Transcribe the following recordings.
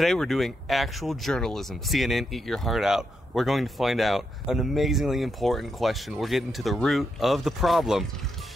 Today we're doing actual journalism. CNN, eat your heart out. We're going to find out an amazingly important question. We're getting to the root of the problem.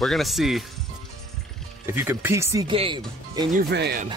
We're gonna see if you can PC game in your van.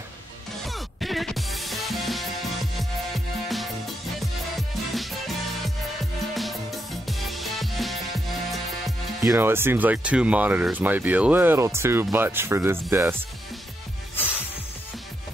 You know, it seems like two monitors might be a little too much for this desk.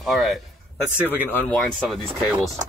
All right, let's see if we can unwind some of these cables.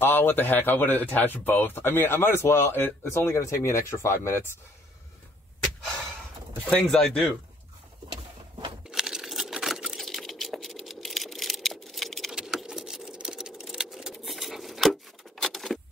Oh, what the heck? I'm gonna attach both. I mean, I might as well. It, it's only gonna take me an extra five minutes. the things I do.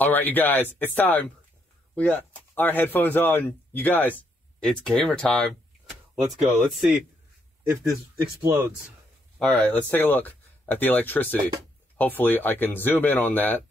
All right, you guys, it's time. We got our headphones on. You guys, it's gamer time. Let's go. Let's see if this explodes. All right, let's take a look at the electricity. Hopefully, I can zoom in on that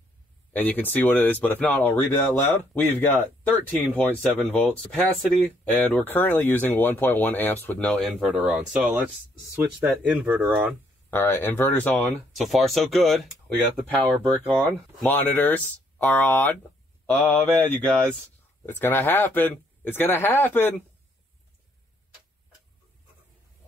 and you can see what it is, but if not, I'll read it out loud. We've got 13.7 volts capacity, and we're currently using 1.1 amps with no inverter on. So let's switch that inverter on. All right, inverter's on. So far, so good. We got the power brick on. Monitors are on. Oh man, you guys, it's gonna happen. It's gonna happen.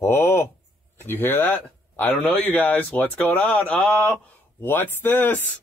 Oh, can you hear that? I don't know, you guys. What's going on? Oh, what's this?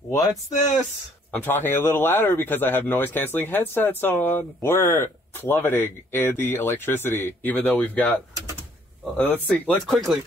What's this? I'm talking a little louder because I have noise canceling headsets on. We're plummeting in the electricity, even though we've got. Uh, let's see. Let's quickly.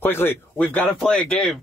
Quickly, we've got to play a game.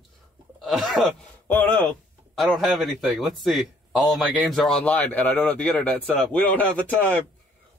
Oh no, I don't have anything. Let's see. All of my games are online and I don't have the internet set up. We don't have the time.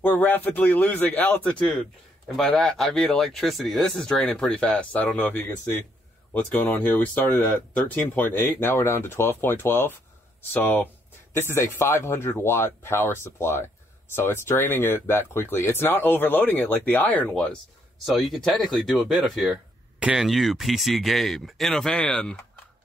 We're rapidly losing altitude. And by that, I mean electricity. This is draining pretty fast. I don't know if you can see what's going on here. We started at 13.8, now we're down to 12.12. So this is a 500 watt power supply. So it's draining it that quickly. It's not overloading it like the iron was. So you could technically do a bit of here. Can you PC game in a van?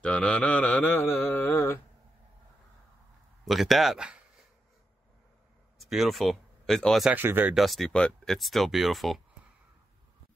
Da -na -na -na -na -na. Look at that. It's beautiful. It, oh, it's actually very dusty, but it's still beautiful.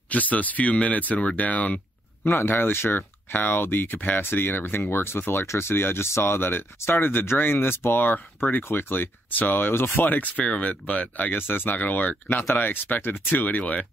Just those few minutes and we're down I'm not entirely sure how the capacity and everything works with electricity. I just saw that it started to drain this bar pretty quickly. So it was a fun experiment, but I guess that's not going to work. Not that I expected it to anyway.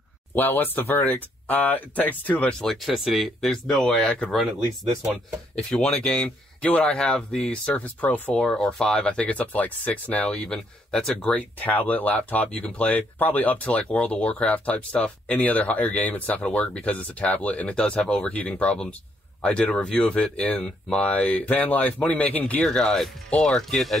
Well, what's the verdict? Uh, it takes too much electricity. There's no way I could run at least this one. If you want a game, get what I have, the Surface Pro 4 or 5. I think it's up to like 6 now even. That's a great tablet laptop you can play. Probably up to like World of Warcraft type stuff. Any other higher game, it's not going to work because it's a tablet and it does have overheating problems. I did a review of it in my van life money making gear guide. Or get a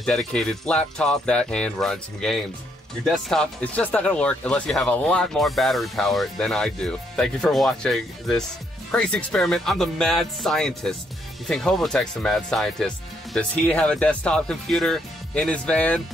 dedicated laptop that can run some games. Your desktop is just not to work unless you have a lot more battery power than I do. Thank you for watching this crazy experiment. I'm the mad scientist. You think Hobotech's a mad scientist. Does he have a desktop computer in his van?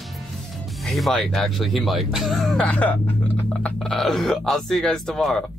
He might, actually. He might. I'll see you guys tomorrow.